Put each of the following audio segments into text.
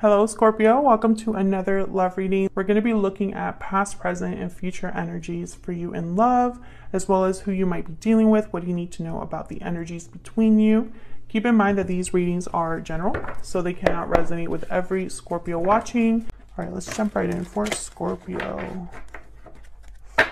Hello, Scorpio. Welcome to another love reading. We're going to be looking at past, present, and future energies for you in love, as well as who you might be dealing with, what you need to know about the energies between you. Keep in mind that these readings are general, so they cannot resonate with every Scorpio watching. All right, let's jump right in for Scorpio.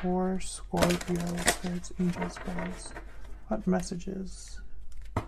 For Scorpio, spirits, angels, spirits. What messages do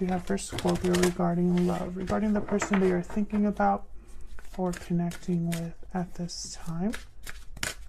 you have for Scorpio regarding love, regarding the person they are thinking about or connecting with at this time?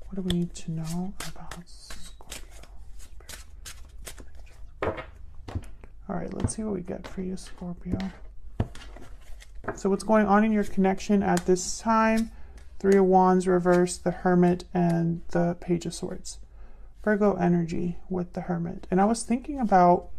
What do we need to know about Scorpio? All right, let's see what we get for you, Scorpio. So, what's going on in your connection at this time? Three of Wands reverse, the Hermit, and the Page of Swords. Virgo energy with the Hermit. And I was thinking about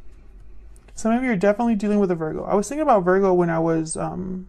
some of you are definitely dealing with a Virgo. I was thinking about Virgo when I was um,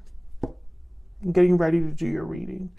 getting ready to do your reading.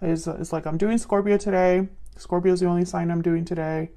It's, it's like I'm doing Scorpio today. Scorpio is the only sign I'm doing today.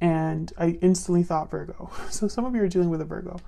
And I instantly thought Virgo. So some of you are dealing with a Virgo.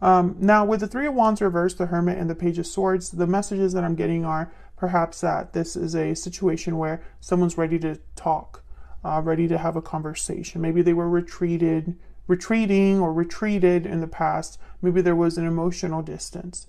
Um, now, with the Three of Wands reversed, the Hermit, and the Page of Swords, the messages that I'm getting are perhaps that this is a situation where someone's ready to talk, uh, ready to have a conversation. Maybe they were retreated retreating or retreated in the past. Maybe there was an emotional distance.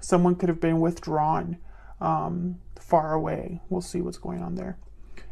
Someone could have been withdrawn um, far away. We'll see what's going on there.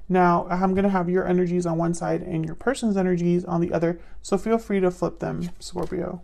Now, I'm going to have your energies on one side and your person's energies on the other, so feel free to flip them, Scorpio.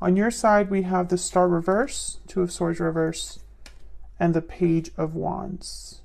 On your side, we have the Star Reverse, Two of Swords Reverse, and the Page of Wands.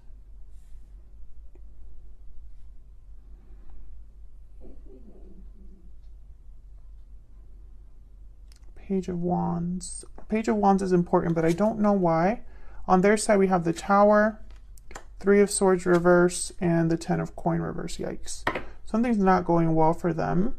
Page of Wands. Page of Wands is important, but I don't know why. On their side, we have the Tower, Three of Swords reverse, and the Ten of Coin reverse. Yikes. Something's not going well for them.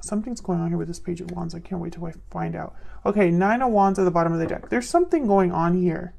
Something's going on here with this Page of Wands. I can't wait till I find out. Okay, Nine of Wands at the bottom of the deck. There's something going on here.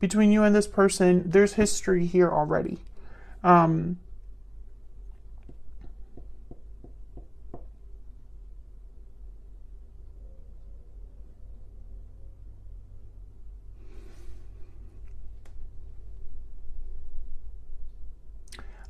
Between you and this person, there's history here already. Um,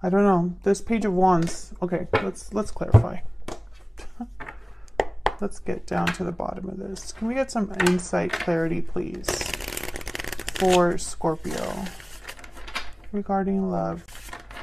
I don't know. This page of wands. Okay, let's let's clarify. let's get down to the bottom of this. Can we get some insight clarity, please, for Scorpio regarding love?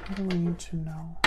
What do we need to know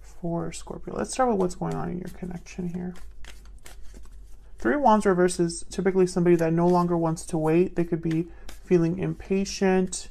for Scorpio? Let's start with what's going on in your connection here. Three Wands reverses typically somebody that no longer wants to wait. They could be feeling impatient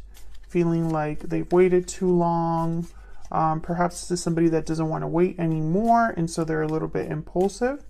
feeling like they've waited too long. Um, perhaps this is somebody that doesn't want to wait anymore, and so they're a little bit impulsive.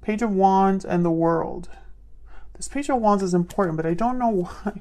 Page of Wands and the World. This Page of Wands is important, but I don't know why.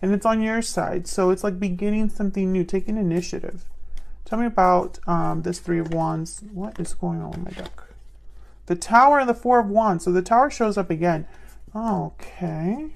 And it's on your side, so it's like beginning something new, taking initiative. Tell me about um, this Three of Wands. What is going on with my deck? The Tower and the Four of Wands. So the Tower shows up again. Okay.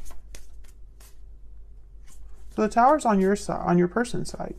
So the tower's on your side, on your person's side.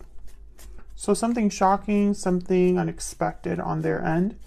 So something shocking, something unexpected on their end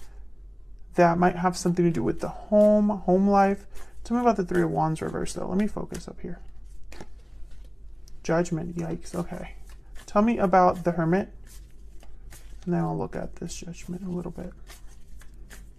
that might have something to do with the home, home life. Tell me about the Three of Wands reverse though. Let me focus up here. Judgment, yikes, okay. Tell me about the Hermit. And then I'll look at this judgment a little bit.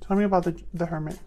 Tell me about the, the Hermit.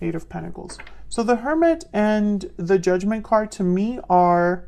Eight of Pentacles. So the Hermit and the Judgment card to me are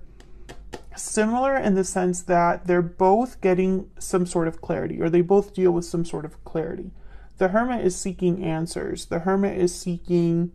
similar in the sense that they're both getting some sort of clarity or they both deal with some sort of clarity. The hermit is seeking answers. The hermit is seeking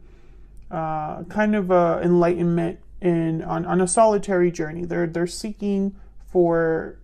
uh, kind of a enlightenment in on, on a solitary journey. They're they're seeking for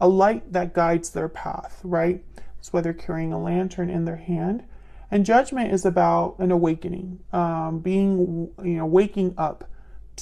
a light that guides their path, right? It's whether carrying a lantern in their hand. And judgment is about an awakening, um, being you know waking up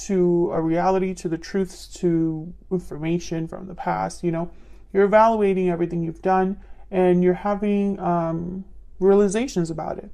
to a reality, to the truths, to information from the past. You know, you're evaluating everything you've done and you're having um, realizations about it.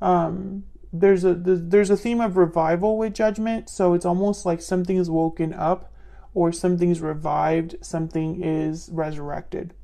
Um, there's a there's a theme of revival with judgment, so it's almost like something is woken up, or something's revived, something is resurrected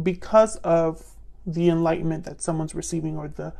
because of the enlightenment that someone's receiving or the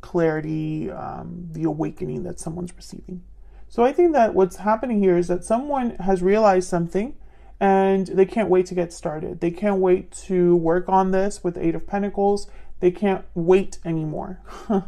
clarity, um, the awakening that someone's receiving. So I think that what's happening here is that someone has realized something and they can't wait to get started. They can't wait to work on this with Eight of Pentacles. They can't wait anymore,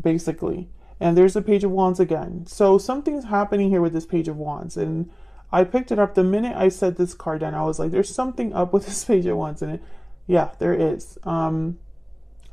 basically. And there's the Page of Wands again. So something's happening here with this Page of Wands. And I picked it up the minute I set this card down. I was like, there's something up with this Page of Wands. And it, yeah, there is. Um,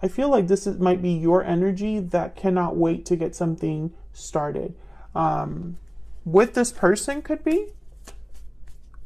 I feel like this is, might be your energy that cannot wait to get something started. Um, with this person could be,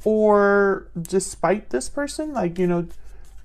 or despite this person, like, you know,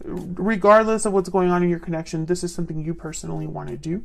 regardless of what's going on in your connection, this is something you personally want to do.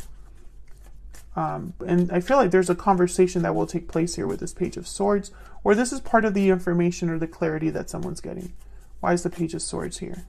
Um, and I feel like there's a conversation that will take place here with this Page of Swords, or this is part of the information or the clarity that someone's getting. Why is the Page of Swords here?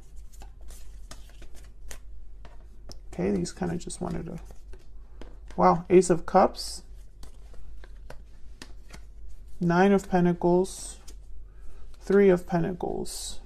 Okay, these kind of just wanted to... Wow, Ace of Cups. Nine of Pentacles. Three of Pentacles.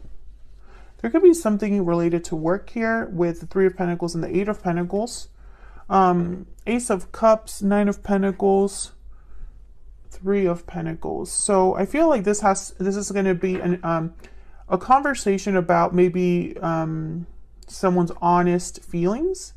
There could be something related to work here with the Three of Pentacles and the Eight of Pentacles. Um, Ace of Cups, Nine of Pentacles, Three of Pentacles. So I feel like this has this is going to be an um, a conversation about maybe um, someone's honest feelings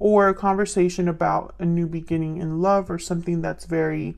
or a conversation about a new beginning in love or something that's very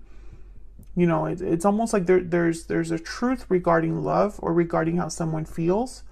you know it, it's almost like there, there's there's a truth regarding love or regarding how someone feels.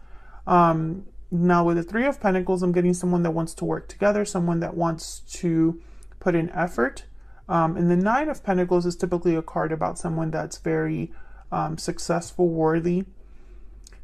Um, now with the three of pentacles i'm getting someone that wants to work together someone that wants to put in effort. Um, and the nine of pentacles is typically a card about someone that's very um, successful worthy.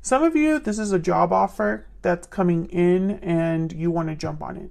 Some of you this is a job offer that's coming in and you want to jump on it.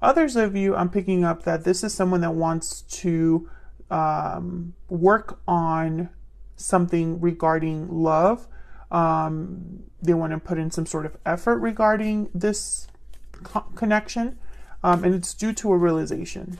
Others of you, I'm picking up that this is someone that wants to um, work on something regarding love. Um, they want to put in some sort of effort regarding this co connection, um, and it's due to a realization.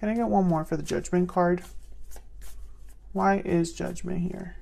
Can I get one more for the judgment card? Why is judgment here?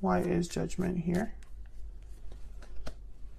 Why is judgment here?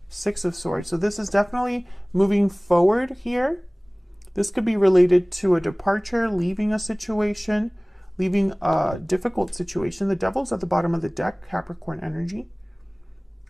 Six of Swords. So this is definitely moving forward here. This could be related to a departure, leaving a situation, leaving a difficult situation. The Devil's at the bottom of the deck, Capricorn energy.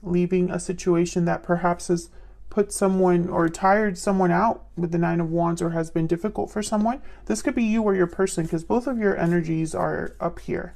Leaving a situation that perhaps has put someone or tired someone out with the Nine of Wands or has been difficult for someone. This could be you or your person because both of your energies are up here.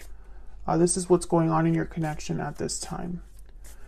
Uh, this is what's going on in your connection at this time.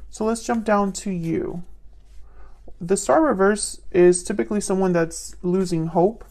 So let's jump down to you the star reverse is typically someone that's losing hope,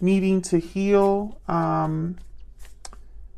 needing to heal. Um,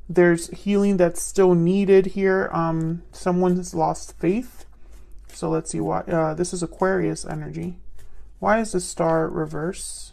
there's healing that's still needed here. Um, someone has lost faith. So let's see why. Uh, this is Aquarius energy. Why is the star reverse?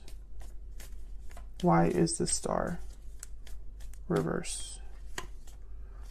Why is the star reverse?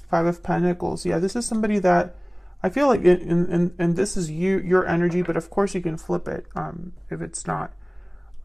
Five of Pentacles. Yeah, this is somebody that I feel like, and, and this is you, your energy, but of course you can flip it um, if it's not.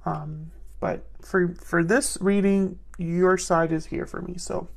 Um, but for, for this reading, your side is here for me. So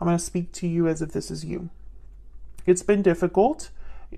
I'm going to speak to you as if this is you. It's been difficult.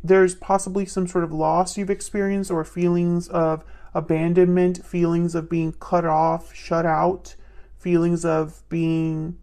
There's possibly some sort of loss you've experienced or feelings of abandonment, feelings of being cut off, shut out, feelings of being.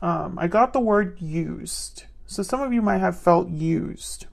Um, I got the word used. So some of you might have felt used.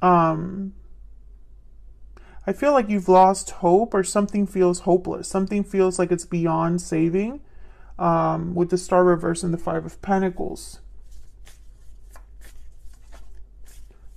Um, I feel like you've lost hope or something feels hopeless. Something feels like it's beyond saving um, with the star reverse and the five of pentacles.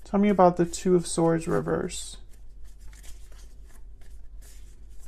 Tell me about the two of swords reverse.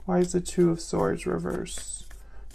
Why is the two of swords reverse?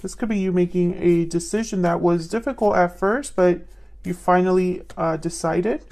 This could be you making a decision that was difficult at first, but you finally uh, decided.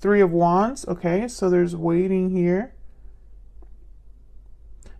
Three of Wands, okay, so there's waiting here.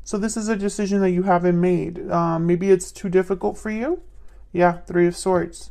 So this is a decision that you haven't made. Um, maybe it's too difficult for you. Yeah, Three of Swords.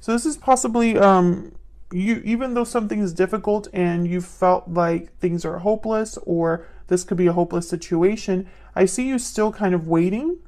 So this is possibly, um, you even though something is difficult and you felt like things are hopeless or this could be a hopeless situation, I see you still kind of waiting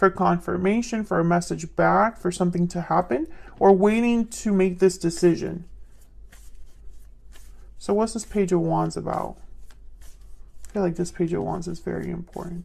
for confirmation, for a message back, for something to happen, or waiting to make this decision. So what's this Page of Wands about? I feel like this Page of Wands is very important.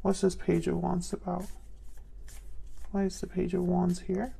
What's this Page of Wands about? Why is the Page of Wands here?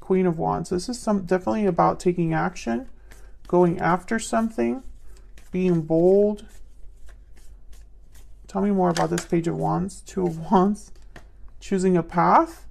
Queen of Wands. This is some definitely about taking action, going after something, being bold. Tell me more about this Page of Wands. Two of Wands. Choosing a path.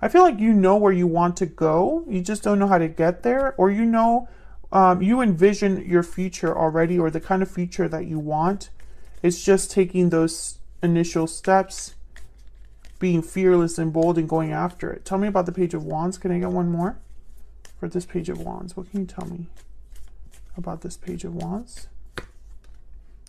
I feel like you know where you want to go. You just don't know how to get there. Or you know, um, you envision your future already or the kind of future that you want. It's just taking those initial steps, being fearless and bold and going after it. Tell me about the Page of Wands. Can I get one more for this Page of Wands? What can you tell me about this Page of Wands?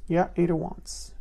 Yeah, Eight of Wands.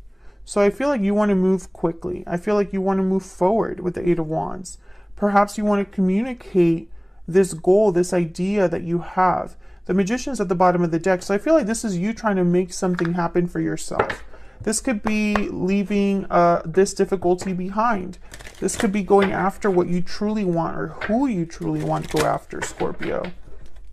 So I feel like you want to move quickly. I feel like you want to move forward with the Eight of Wands. Perhaps you want to communicate this goal, this idea that you have. The magician's at the bottom of the deck. So I feel like this is you trying to make something happen for yourself. This could be leaving uh, this difficulty behind. This could be going after what you truly want or who you truly want to go after, Scorpio.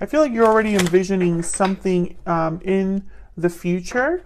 I feel like you're already envisioning something um, in the future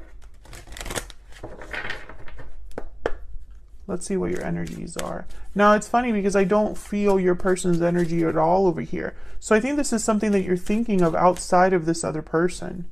Let's see what your energies are. Now, it's funny because I don't feel your person's energy at all over here. So I think this is something that you're thinking of outside of this other person.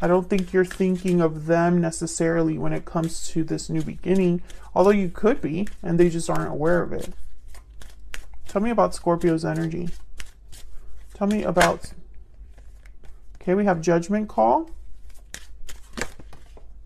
I don't think you're thinking of them necessarily when it comes to this new beginning, although you could be, and they just aren't aware of it. Tell me about Scorpio's energy. Tell me about... Okay, we have Judgment Call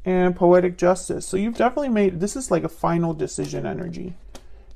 and poetic justice. So you've definitely made this is like a final decision energy.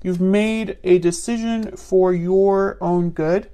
You've made a decision for your own good.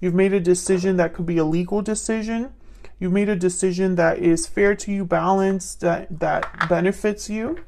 You've made a decision that could be a legal decision. You've made a decision that is fair to you, balanced, that, that benefits you.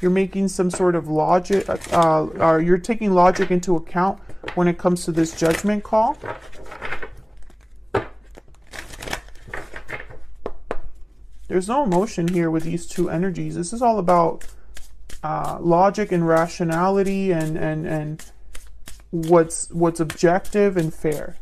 You're making some sort of logic, uh, or you're taking logic into account when it comes to this judgment call. There's no emotion here with these two energies. This is all about uh, logic and rationality and, and, and what's, what's objective and fair.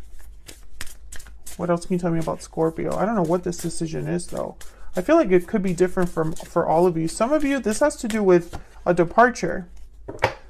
What else can you tell me about Scorpio? I don't know what this decision is, though. I feel like it could be different from for all of you. Some of you, this has to do with a departure.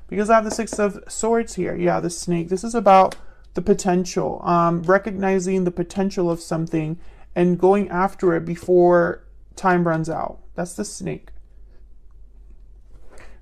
Because I have the Six of Swords here. Yeah, the snake. This is about the potential. Um, recognizing the potential of something and going after it before time runs out. That's the snake.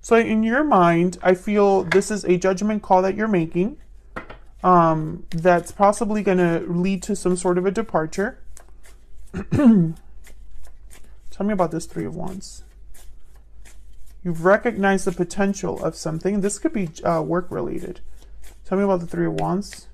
So in your mind, I feel this is a judgment call that you're making um, that's possibly going to lead to some sort of a departure. Tell me about this Three of Wands. You've recognized the potential of something. This could be uh, work related. Tell me about the Three of Wands.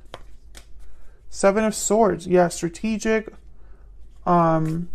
Seven of Swords. Yeah, strategic. Um,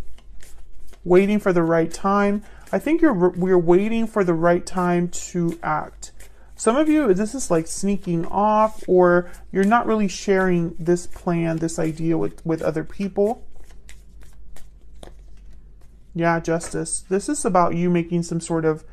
waiting for the right time. I think you're we're waiting for the right time to act. Some of you, this is like sneaking off, or you're not really sharing this plan, this idea with, with other people. Yeah, justice. This is about you making some sort of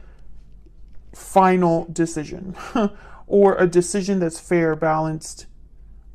final decision or a decision that's fair, balanced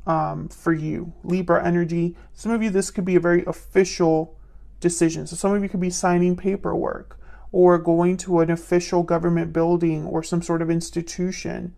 um, for you. Libra energy. Some of you, this could be a very official decisions. So some of you could be signing paperwork or going to an official government building or some sort of institution.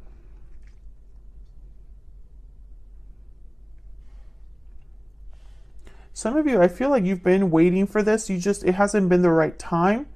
Some of you, I feel like you've been waiting for this. You just, it hasn't been the right time.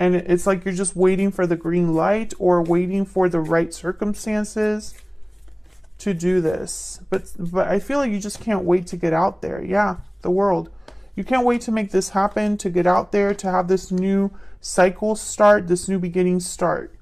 And it's like you're just waiting for the green light or waiting for the right circumstances to do this. But but I feel like you just can't wait to get out there. Yeah, the world. You can't wait to make this happen, to get out there, to have this new cycle start, this new beginning start.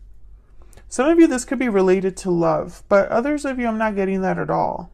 Some of you, this could be related to love, but others of you, I'm not getting that at all.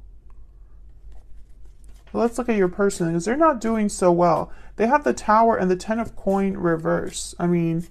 let's look at your person because they're not doing so well. They have the tower and the ten of coin reverse. I mean,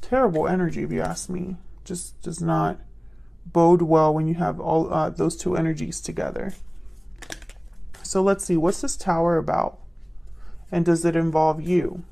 terrible energy if you ask me. Just does not bode well when you have all uh, those two energies together. So let's see, what's this tower about? And does it involve you?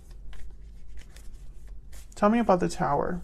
Tell me about the tower.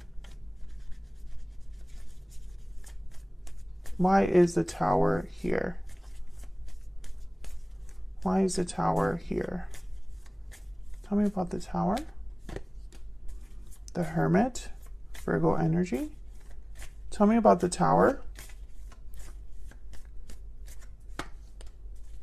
Why is the tower here? Why is the tower here? Tell me about the tower. The Hermit, Virgo energy. Tell me about the tower.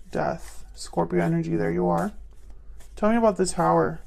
Death, Scorpio energy, there you are. Tell me about the tower.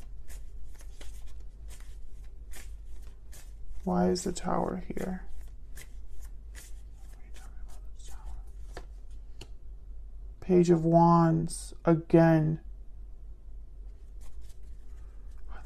Why is the tower here? Page of Wands again.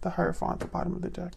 The Hierophant at the bottom of the deck.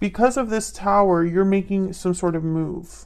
Because of this tower, you're making some sort of move.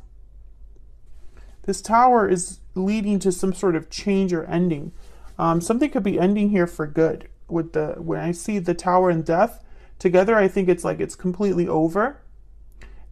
This tower is leading to some sort of change or ending. Um, something could be ending here for good. With the when I see the tower and death together, I think it's like it's completely over.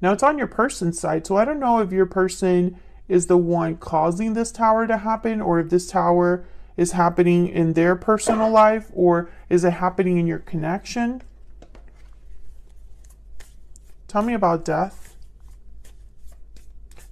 Now it's on your person's side, so I don't know if your person is the one causing this tower to happen or if this tower is happening in their personal life or is it happening in your connection. Tell me about death.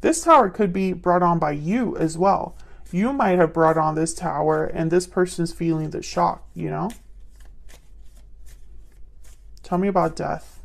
This tower could be brought on by you as well. You might have brought on this tower and this person's feeling the shock, you know? Tell me about death.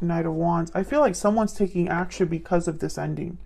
Knight of Wands. I feel like someone's taking action because of this ending.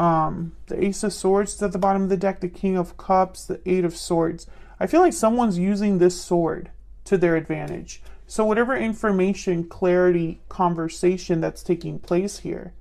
Um, the Ace of Swords is at the bottom of the deck, the King of Cups, the Eight of Swords. I feel like someone's using this sword to their advantage. So whatever information, clarity, conversation that's taking place here,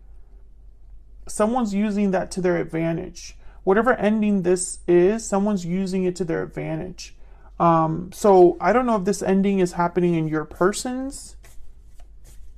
someone's using that to their advantage. Whatever ending this is, someone's using it to their advantage. Um, so I don't know if this ending is happening in your person's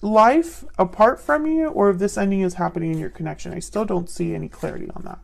life apart from you or if this ending is happening in your connection. I still don't see any clarity on that.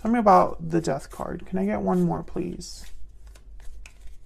Tell me about the death card. Can I get one more, please?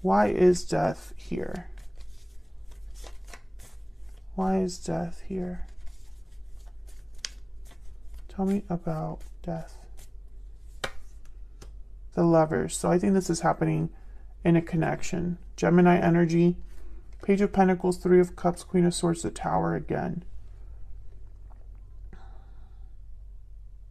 Why is death here? Why is death here? Tell me about death. The lovers. So I think this is happening in a connection. Gemini energy Page of Pentacles, Three of Cups, Queen of Swords, the Tower again.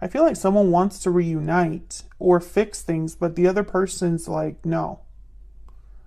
I feel like someone wants to reunite or fix things, but the other person's like, no.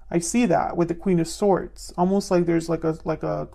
I see that with the Queen of Swords. Almost like there's like a like a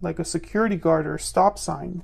like a security guard or stop sign.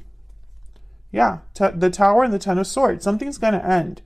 Yeah, the Tower and the Ten of Swords. Something's going to end.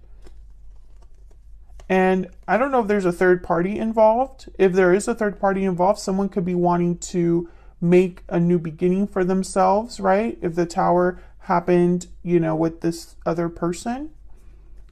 And I don't know if there's a third party involved. If there is a third party involved, someone could be wanting to make a new beginning for themselves, right? If the tower happened, you know, with this other person.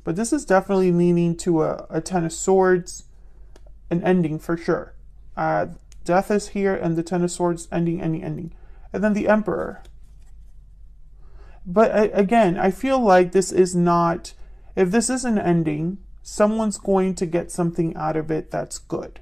But this is definitely leaning to a, a Ten of Swords, an ending for sure. Uh, death is here, and the Ten of Swords ending, ending, ending. And then the Emperor. But again, I feel like this is not, if this is an ending, someone's going to get something out of it that's good.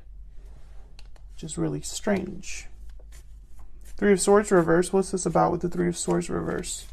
Which is really strange. Three of Swords reverse. What's this about with the Three of Swords reverse?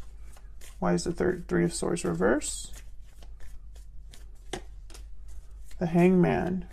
Why is the third Three of Swords reverse? The Hangman.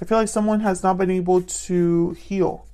I feel like someone has not been able to heal.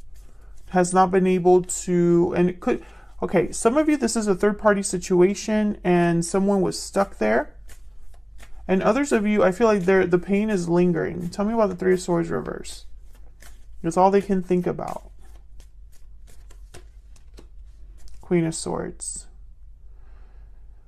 Has not been able to, and it could, okay, some of you, this is a third party situation and someone was stuck there and others of you, I feel like the pain is lingering. Tell me about the Three of Swords reverse. It's all they can think about. Queen of Swords.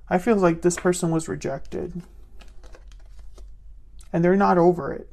I feel like this person was rejected. And they're not over it.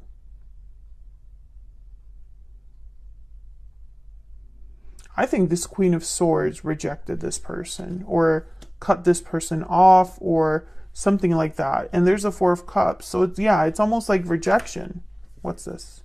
I think this Queen of Swords rejected this person or cut this person off or something like that. And there's a Four of Cups. So it's, yeah, it's almost like rejection. What's this?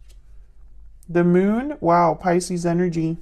The moon. Wow, Pisces energy.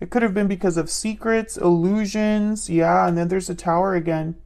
It could have been because of secrets, illusions. Yeah, and then there's a tower again.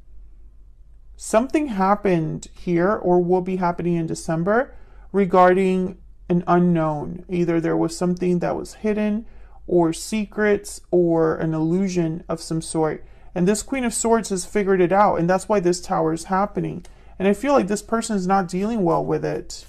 Something happened here or will be happening in December regarding an unknown. Either there was something that was hidden or secrets or an illusion of some sort. And this Queen of Swords has figured it out, and that's why this tower is happening. And I feel like this person is not dealing well with it.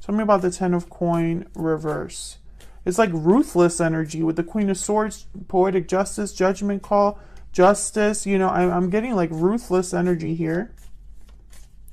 Tell me about the Ten of Coin reverse. It's like ruthless energy with the Queen of Swords, poetic justice, judgment call, justice. You know, I'm, getting like ruthless energy here.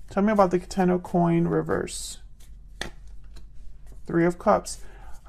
Tell me about the Ten of Coin reverse. Three of Cups.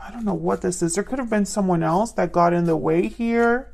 I don't know what this is. There could have been someone else that got in the way here.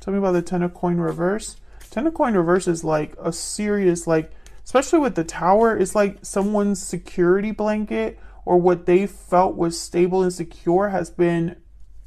Tell me about the Ten of Coin reverse. Ten of Coin reverse is like a serious, like, especially with the Tower, it's like someone's security blanket or what they felt was stable and secure has been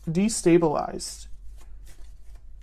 destabilized.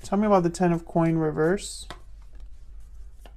Tell me about the Ten of Coin reverse.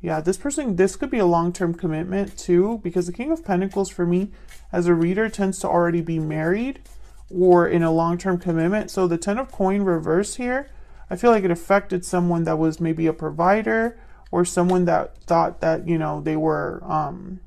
Yeah, this person, this could be a long-term commitment too, because the King of Pentacles for me as a reader tends to already be married or in a long-term commitment. So the Ten of Coin reverse here, I feel like it affected someone that was maybe a provider or someone that thought that, you know, they were um,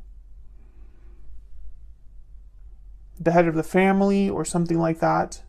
the head of the family or something like that.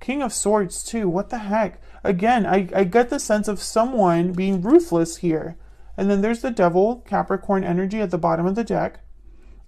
King of Swords too, what the heck? Again, I, I get the sense of someone being ruthless here. And then there's the Devil, Capricorn energy at the bottom of the deck.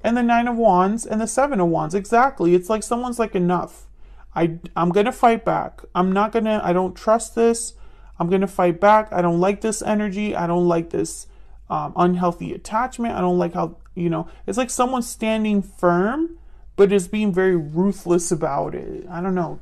And the Nine of Wands and the Seven of Wands. Exactly. It's like someone's like, enough. I, I'm going to fight back. I'm not going to, I don't trust this. I'm going to fight back. I don't like this energy. I don't like this um, unhealthy attachment. I don't like how, you know, it's like someone standing firm, but is being very ruthless about it. I don't know.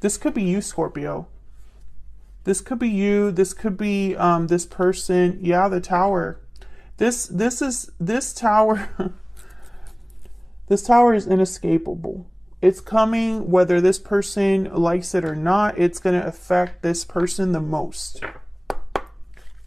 This could be you, Scorpio. This could be you. This could be um, this person. Yeah, the tower. This this is this tower. this tower is inescapable. It's coming whether this person likes it or not. It's going to affect this person the most.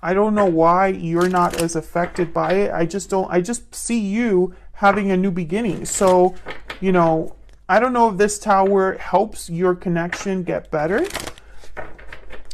I don't know why you're not as affected by it. I just don't. I just see you having a new beginning. So, you know, I don't know if this tower helps your connection get better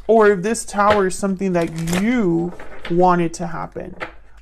or if this tower is something that you wanted to happen.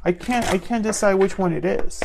I can't I can't decide which one it is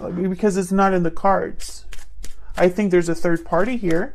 uh, because it's not in the cards. I think there's a third party here,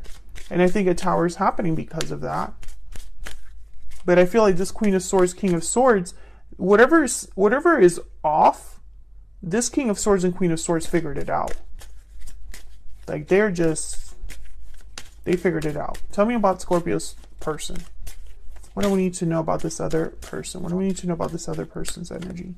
and I think a tower is happening because of that. But I feel like this Queen of Swords, King of Swords, whatever is whatever is off, this King of Swords and Queen of Swords figured it out. Like they're just they figured it out. Tell me about Scorpio's person. What do we need to know about this other person? What do we need to know about this other person's energy?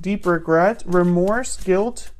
Deep regret, remorse, guilt,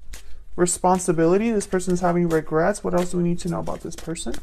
responsibility. This person's having regrets. What else do we need to know about this person?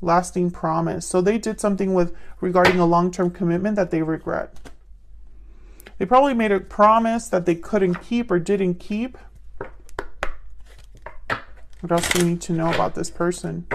Lasting promise. So they did something with regarding a long-term commitment that they regret. They probably made a promise that they couldn't keep or didn't keep. What else do we need to know about this person?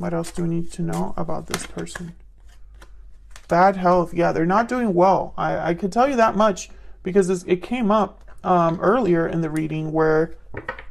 What else do we need to know about this person? Bad health. Yeah, they're not doing well. I, I could tell you that much because it came up um, earlier in the reading where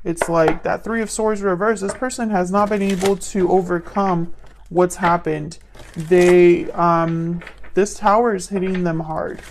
it's like that Three of Swords reverse. This person has not been able to overcome what's happened. They, um, this tower is hitting them hard.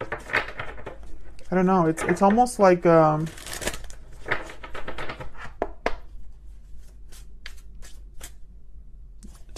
I don't know. It's it's almost like um,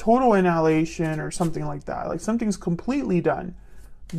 total annihilation or something like that. Like something's completely done.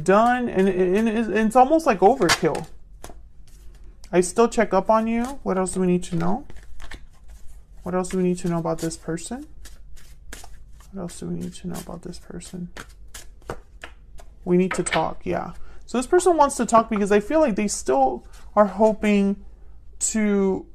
Done, and, and it's almost like overkill. I still check up on you. What else do we need to know? What else do we need to know about this person? What else do we need to know about this person? We need to talk, yeah. So this person wants to talk because I feel like they still are hoping to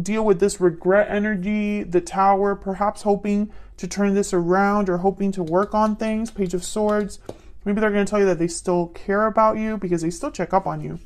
deal with this regret energy, the tower, perhaps hoping to turn this around or hoping to work on things. Page of Swords. Maybe they're going to tell you that they still care about you because they still check up on you.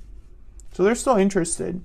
So they're still interested.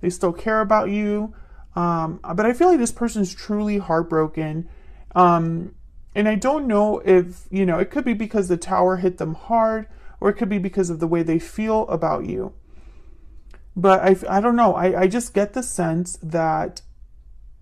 They still care about you. Um, but I feel like this person is truly heartbroken. Um, and I don't know if, you know, it could be because the tower hit them hard or it could be because of the way they feel about you. But I, I don't know. I, I just get the sense that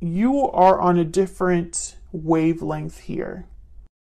you are on a different wavelength here.